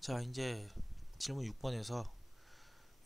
자 이제 질문 6번에서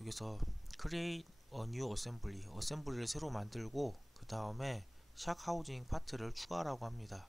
여기서 create a new assembly assembly를 새로 만들고 그 다음에 shock housing 파트를 추가하라고 합니다.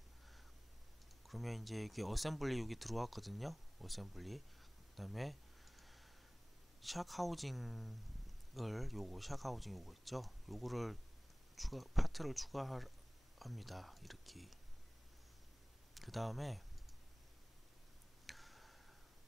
그러면 이제 이게 assembly 여기 들어왔거든요. assembly 그 다음에 shock housing을 요거 shock housing 요거 있죠? 요거를 추가 파트를 추가합니다. 이렇게. 그 다음에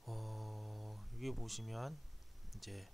어 여기 보시면 이제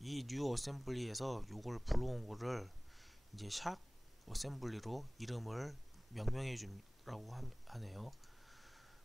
이 new assembly에서 요걸 불러온 거를 이제 shock assembly로 이름을 명명해 주라고 하네요.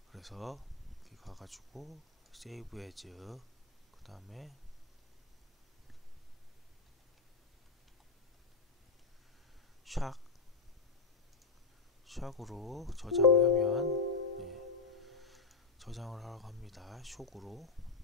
그래서 여기 가가지고 save as 그 다음에 샥 샥으로 저장을 하면 네, 저장을 하라고 합니다. 샥으로. 네,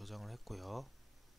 저장을 했고요.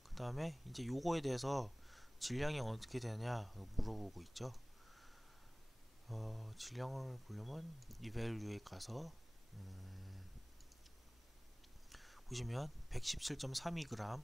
그 다음에 이제 요거에 대해서 질량이 어떻게 되냐 물어보고 있죠. 어, 질량을 보려면 evalue에 가서 음, 보시면 117.32g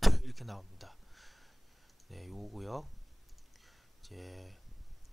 이렇게 나옵니다. 네 요거고요. 이제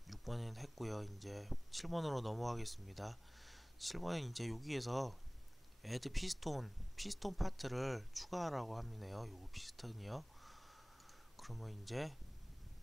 6번은 했고요. 이제 7번으로 넘어가겠습니다. 7번은 이제 여기에서 add piston 피스톤 파트를 추가하라고 합니다요. 요거 피스톤이요. 그러면 이제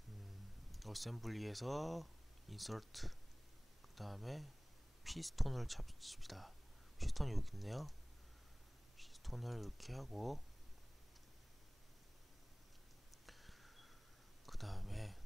음, assembly에서 insert 그 다음에 피스톤을 잡습니다. 피스톤이 여기 있네요. 피스톤을 이렇게 하고 그 다음에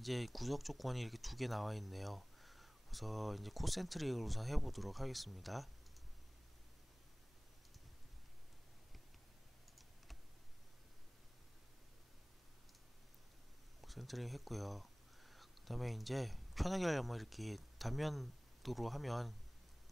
이제 구석 조건이 이렇게 두 개 나와 있네요. 그래서 이제 코센트릭을 우선 해보도록 하겠습니다 센터링 했고요. 그 다음에 이제 편하게 하려면 이렇게 단면도로 하면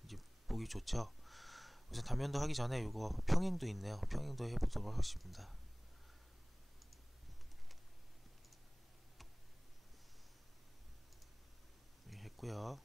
이제 보기 좋죠. 우선 단면도 하기 전에 이거 평행도 있네요. 평행도 해보도록 하겠습니다. 예, 했고요.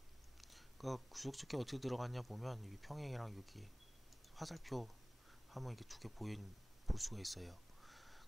그 구속조끼 어떻게 들어갔냐 보면 여기 평행이랑 여기 화살표 하면 이렇게 두 개 보인 볼 수가 있어요.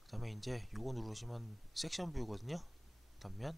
그 다음에 이제 요거 누르시면 섹션 뷰거든요 단면?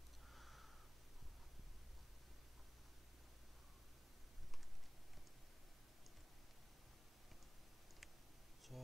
자.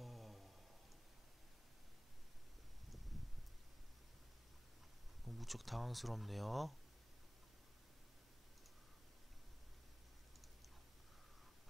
무척 당황스럽네요.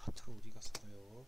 하트가 어디 갔어요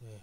네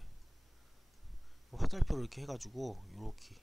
화살표를 이렇게 해가지고 이렇게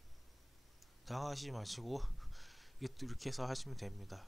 당하시지 마시고 이렇게 해서 하시면 됩니다.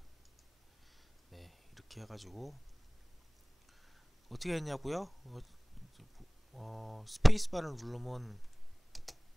네 이렇게 해가지고 어떻게 했냐고요? 어, 어, 스페이스바를 누르면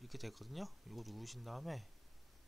이렇게 되거든요. 이거 누르신 다음에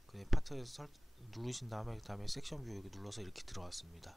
그 파트에서 설, 누르신 다음에 그 다음에 section view 여기 눌러서 이렇게 들어왔습니다.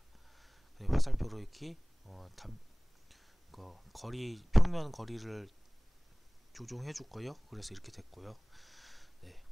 화살표로 이렇게 어, 담, 그 거리 평면 거리를 조정해 줄 거예요? 그래서 이렇게 됐고요. 네.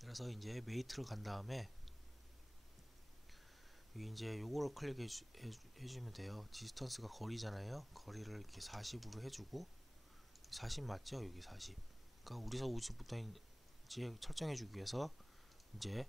그래서 이제 mate를 간 다음에 이제 요거를 클릭해 주면 돼요. distance가 거리잖아요. 거리를 이렇게 40으로 해주고 40 맞죠? 여기 40 그러니까 우리서 50부터 이제 설정해 주기 위해서 이제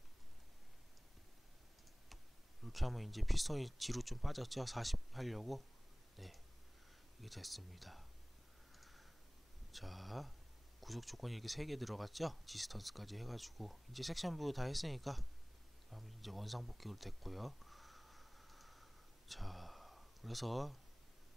이렇게 하면 이제 피스톤이 뒤로 좀 빠졌죠? 40 하려고? 네. 이게 됐습니다. 자 구속 조건이 이렇게 3개 들어갔죠? distance까지 해가지고. 이제 section view다 했으니까 이제 원상복귀로 됐고요. 자 그래서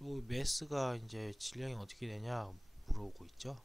요 mass가 이제 질량이 어떻게 되냐 물어보고 있죠.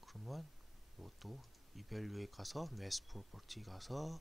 그러면 이것도 evaluate 가서 mass property 가서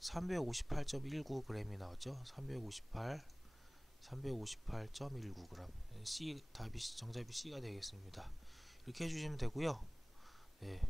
358.19g이 나왔죠. 358 358.19g C 답이 정답이 C가 되겠습니다 이렇게 해주시면 되고요. 네,